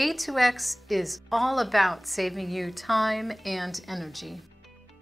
A2X is all about saving you time and energy.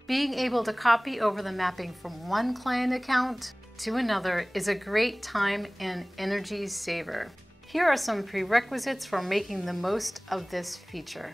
Being able to copy over the mapping from one client account to another is a great time and energy saver. Here are some prerequisites for making the most of this feature.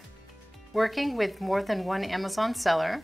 Working with more than one Amazon seller.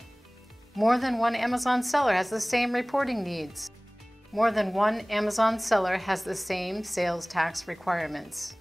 More than one Amazon seller has the same reporting needs. More than one Amazon seller has the same sales tax requirements.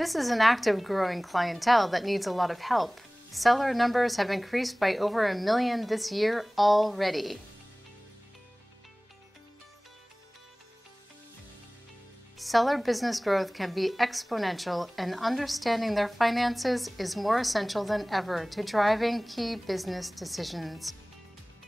This is an active growing clientele that needs a lot of help. Seller numbers have increased by over a million this year already. Seller business growth can be exponential and understanding their finances is more essential than ever to driving key business decisions.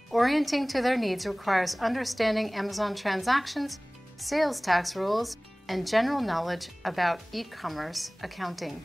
Orienting to their needs requires understanding Amazon transactions, sales tax rules, and general knowledge about e-commerce accounting.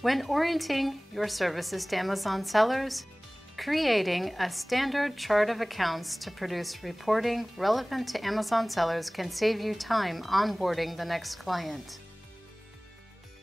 When orienting your services to Amazon sellers, creating a standard chart of accounts to produce reporting relevant to Amazon sellers can save you time onboarding the next client.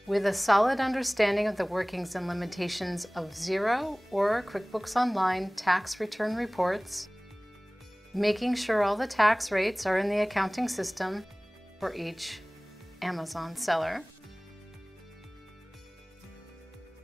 With a solid understanding of the workings and limitations of Xero or QuickBooks Online tax return reports, making sure all the tax rates are in the accounting system for each Amazon seller.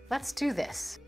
Let's do this.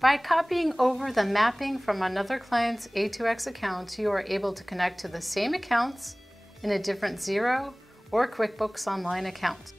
By copying over the mapping from another client's A2X account, you are able to connect to the same accounts in a different Xero or QuickBooks Online account.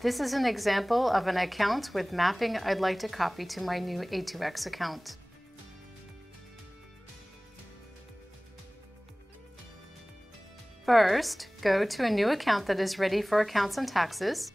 This is an example of an account with mapping I'd like to copy to my new A2X account. First, go to a new account that is ready for accounts and taxes.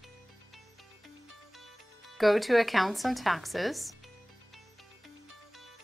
Go to Accounts and Taxes.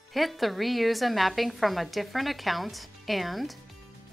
Hit the Reuse a Mapping from a different account and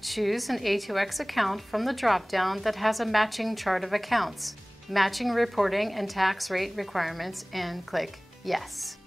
choose an A2X account from the drop-down that has a matching chart of accounts, matching reporting and tax rate requirements, and click Yes.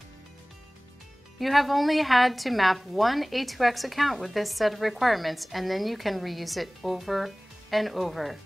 You have only had to map one A2X account with this set of requirements and then you can reuse it over and over.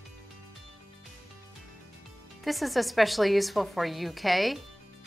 This is especially useful for UK,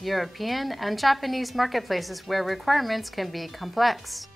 European, and Japanese marketplaces where requirements can be complex.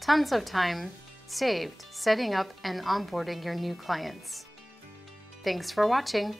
Tons of time saved setting up and onboarding your new clients. Thanks for watching.